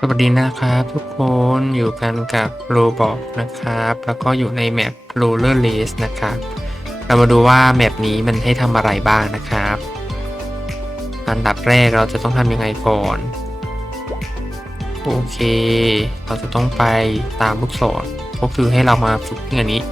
สวัสดีนะครับทุกคนอยู่กันกับโรบอกนะครับ แล้วก็อยู่ในแมป Roller Race นะครับ เรามาดูว่าแมปนี้มันให้ทำอะไรบ้างนะครับ อันดับแรกเราจะต้องทำยังไงก่อน โอเค เราจะต้องไปตามลูกศรก็คือให้เรามาฝึกอย่างนี้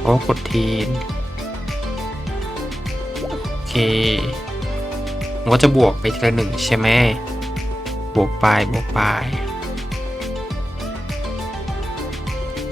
โอ้กดทีนโอเค มันก็จะบวกไปทีละหนึ่งใช่ไหมบวกไปบวกไป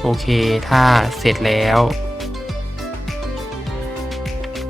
โอเค ถ้าเสร็จแล้ว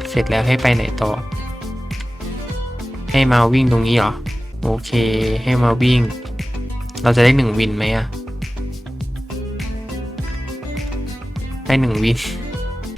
เสร็จแล้วให้ไปไหนต่อ ให้มาวิ่งตรงนี้เหรอ โอเค ให้มาวิ่ง เราจะได้หนึ่งวินไหมอะได้หนึ่งวิน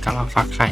กับมาฟักไข่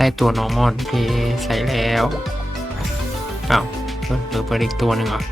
ได้ตัวนอร์มอนเพใส่แล้วอ้าวเออเหลือเปิดอีกตัวหนึ่งเหรอ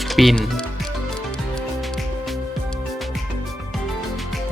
สปิน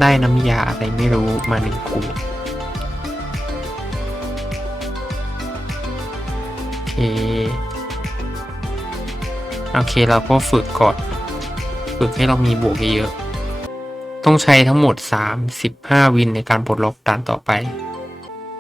ได้น้ำยาอะไรไม่รู้มาหนึ่งขวดโอเค โอเคเราก็ฝึกก่อน ฝึกให้เรามีบวกเยอะๆ ต้องใช้ทั้งหมด 35 วินในการปลดล็อกด่านต่อไป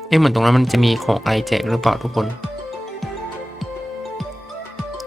เอ๊ะเหมือนตรงนั้นมันจะมีของอะไรแจกหรือเปล่าทุกคน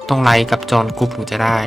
ต้องไลค์กับจอนกรุ๊ปถึงจะได้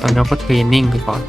ตอนนี้ก็เทรนนิ่งไปก่อน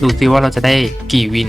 ดูซิว่าเราจะได้กี่วิน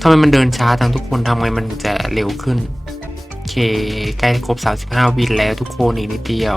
ทำไมมันเดินช้าจังทุกคนทำไมมันจะเร็วขึ้น เคใกล้ครบ 35 วินแล้วทุกคนอีกนิดเดียว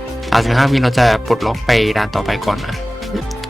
35 วินเราจะปลดล็อกไปด่านต่อไปก่อนนะ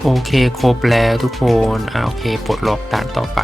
โอเคครบแล้วทุกคนอ่าโอเคปลดล็อกด่านต่อไป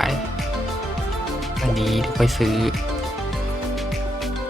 อันนี้เดี๋ยวค่อยซื้อ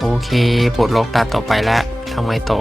โอเคปลดล็อกด่านต่อไปแล้วทำไงต่อ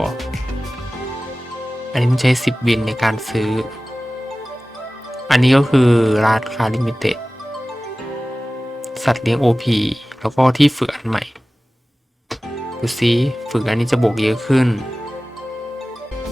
อันนี้มันใช้ 10 วินในการซื้อ อันนี้ก็คือราคาลิมิเต็ดสัตว์เลี้ยง OP แล้วก็ที่ฝึกอันใหม่ ดูซิฝึกอันนี้จะบวกเยอะขึ้น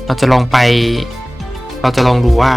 เราจะลองไป เราจะลองดูว่า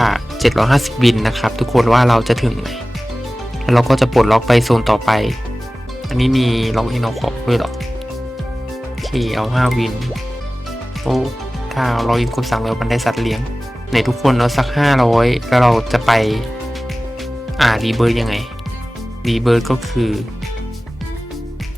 750วินนะครับ ทุกคนว่าเราจะถึงไหมแล้วเราก็จะปลดล็อกไปโซนต่อไป อันนี้มีล็อกอินเอาของด้วยหรอโอเคเอา 5 วิน โอ้ถ้าเราอินคำสั่งแล้วมันได้สัตว์เลี้ยงไหนทุกคนเอาสัก 500 แล้วเราจะไป อ่ารีเบิร์ยังไงรีเบิร์ดก็คือ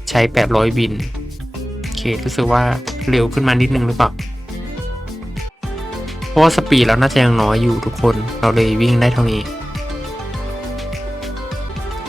ใช้ 800 บิน รู้สึกว่าเร็วขึ้นมานิดนึงหรือเปล่า เพราะว่าสปีดเราน่าจะยังน้อยอยู่ทุกคน เราเลยวิ่งได้เท่านี้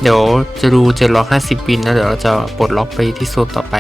เดี๋ยวจะดู750บินแล้วเดี๋ยวเราจะปลดล็อกไปที่โซนต่อไป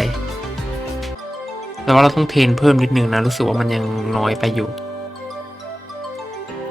แต่ว่าเราต้องเทรนเพิ่มนิดนึงนะ รู้สึกว่ามันยังน้อยไปอยู่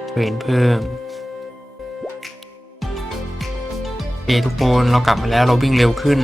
เทรนเพิ่มโอเคทุกคนเรากลับมาแล้วเราวิ่งเร็วขึ้น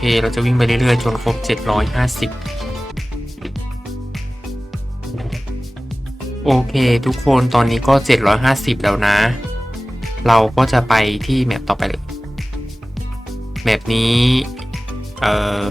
เคเราจะวิ่งไปเรื่อยๆ จนครบ 750 โอเค ทุกคนตอนนี้ก็ 750 แล้วนะ เราก็จะไปที่แมปต่อไปเลย แมปนี้ เอ่อ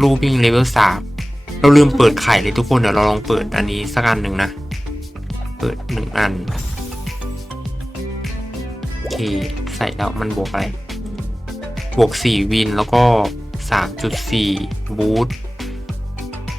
รูปวิ่งเลเวล3เราลืมเปิดไข่เลยทุกคน เดี๋ยวเราลองเปิดอันนี้สักอันหนึ่งนะ เปิดหนึ่งอัน โอเค ใส่แล้วมันบวกอะไร บวกสี่วินแล้วก็สามจุดสี่บูท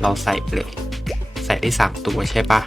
เราใส่เลย ใส่ได้สามตัวใช่ปะ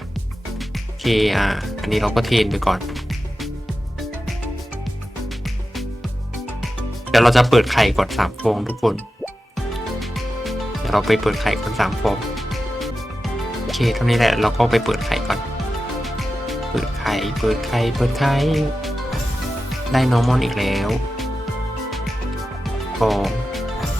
โอเคอ่าอันนี้เราก็เทนไปก่อน เดี๋ยวเราจะเปิดไข่ก่อนสามฟองทุกคน เดี๋ยวเราไปเปิดไข่ก่อนสามฟอง โอเคเท่านี้แหละเราก็ไปเปิดไข่ก่อน เปิดไข่ เปิดไข่ เปิดไข่ ได้นอร์มอนอีกแล้ว ฟอง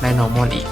ได้นอร์มอนอีก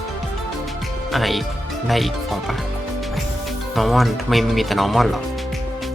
อ่าอีก ได้อีกฟองปะนอร์มอนทำไมมันมีแต่นอร์มอนเหรอ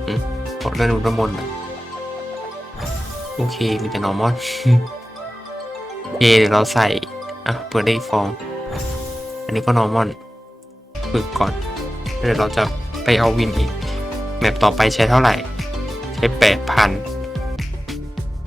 อืมกดเลื่อนดูด้านบนโอเค มีแต่นอร์มอนโอเคเดี๋ยวเราใส่ อะ เปิดได้อีกฟอง อันนี้ก็นอร์มอนฝึกก่อน เดี๋ยวเราจะไปเอาวินอีก แมปต่อไปใช้เท่าไหร่ ใช้แปดพัน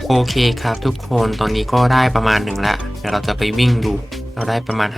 โอเคครับทุกคนตอนนี้ก็ได้ประมาณหนึ่งละ ดี๋ยวเราจะไปวิ่งดู เราได้ประมาณ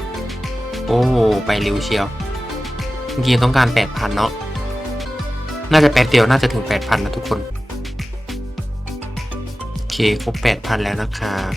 55,000 โอ้ ไปเร็วเชียว เมื่อกี้ต้องการ 8,000 เนาะ น่าจะแป๊บเดียวน่าจะถึง 8,000 นะทุกคน โอเค ครบ 8,000 แล้วนะครับ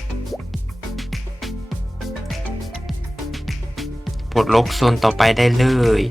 ปลดล็อกโซนต่อไปได้เลย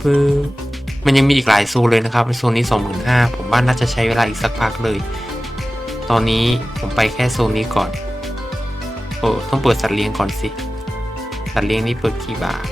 ปึ๊บมันยังมีอีกหลายโซนเลยนะครับโซนนี้ 25,000 ผมว่าน่าจะใช้เวลาอีกสักพักเลย ตอนนี้ผมไปแค่โซนนี้ก่อน โอ้ต้องเปิดสัตว์เลี้ยงก่อนสิ สัตว์เลี้ยงนี่เปิดกี่บาท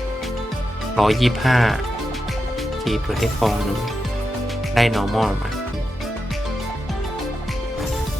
ร้อยยี่ห้าทีเปิดได้ฟองหนึ่งได้ normal มา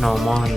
normal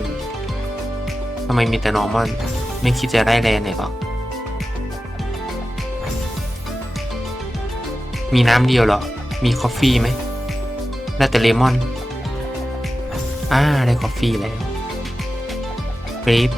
ทำไมมีแต่ normal ไม่คิดจะได้แรนเลยหรอ มีน้ำเดียวเหรอ มีคอฟฟี่ไหม ได้แต่เลมอน อ่า ได้คอฟฟี่แล้วกรีป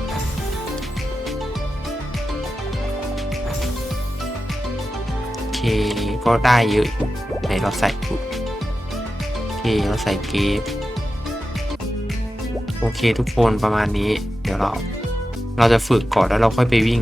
เคก็ได้เยอะไหนเราใส่ดูโอเคเราใส่เกฟโอเคทุกคนประมาณนี้ เดี๋ยวเรา เราจะฝึกก่อนแล้วเราค่อยไปวิ่ง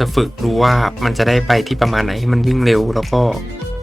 จะฝึกดูว่ามันจะได้ไปที่ประมาณไหนให้มันวิ่งเร็วแล้วก็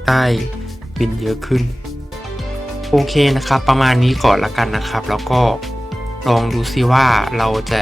ได้บินเยอะขึ้น โอเคนะครับ ประมาณนี้ก่อนละกันนะครับ แล้วก็ลองดูซิว่าเราจะ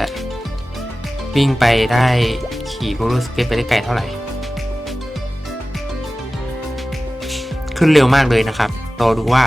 วิ่งไปได้ ขี่โรลเลอร์สเก็ตไปได้ไกลเท่าไหร่ ขึ้นเร็วมากเลยนะครับ รอดูว่า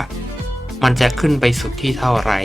มันจะขึ้นไปสุดที่เท่าไหร่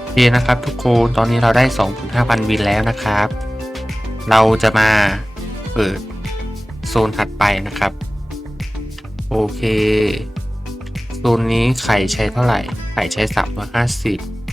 โอเคนะครับทุกคนตอนนี้เราได้ 25,000 วินแล้วนะครับ เราจะมาเปิด โซนถัดไปนะครับ โอเค โซนนี้ไข่ใช้เท่าไหร่ ไข่ใช้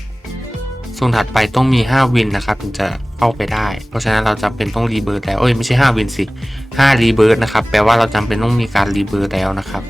350โซนถัดไปต้องมี 5 วินนะครับถึงจะเข้าไปได้ เพราะฉะนั้นเราจำเป็นต้องรีเบิร์ดแล้วเอ้ยไม่ใช่ 5 วินสิ5รีเบิร์ดนะครับแปลว่าเราจำเป็นต้องมีการรีเบิร์ดแล้วนะครับ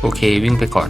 โอเควิ่งไปก่อน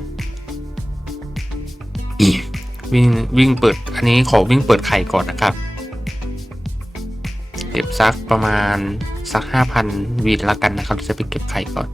วิ่งวิ่งเปิด อันนี้ขอวิ่งเปิดไข่ก่อนนะครับ เก็บซักประมาณ สักห้าพันวีดละกันนะครับ จะไปเก็บไข่ก่อน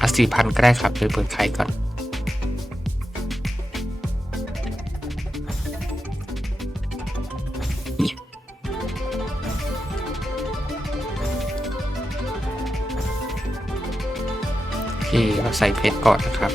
อะสี่พันก็ได้ครับ ไปเปิดไข่ก่อน เคเราใส่เพชรก่อนนะครับ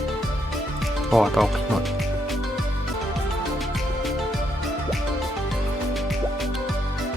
พอดออกหมด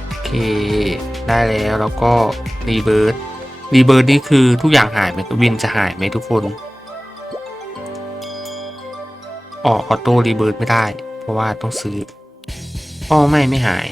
โอเค ได้แล้วแล้วก็รีเบิร์ดรีเบิร์ดนี่คือทุกอย่างหายไหมวินจะหายไหมทุกคนออกออโต้รีเบิร์ดไม่ได้ เพราะว่าต้องซื้ออ้อไม่ไม่หาย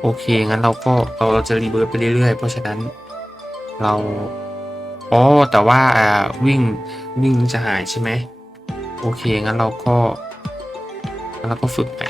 โอเค งั้นเราก็เราเราจะรีเบิร์ดไปเรื่อยๆ เพราะฉะนั้นเรา อ๋อแต่ว่าอ่าวิ่งวิ่งจะหายใช่ไหมโอเคงั้นเราก็งั้นเราก็ฝึกไป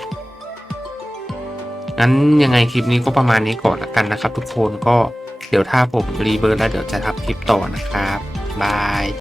งั้นยังไงคลิปนี้ก็ประมาณนี้ก่อนละกันนะครับ ทุกคนก็เดี๋ยวถ้าผมรีเบิร์ดแล้วเดี๋ยวจะทำคลิปต่อนะครับบาย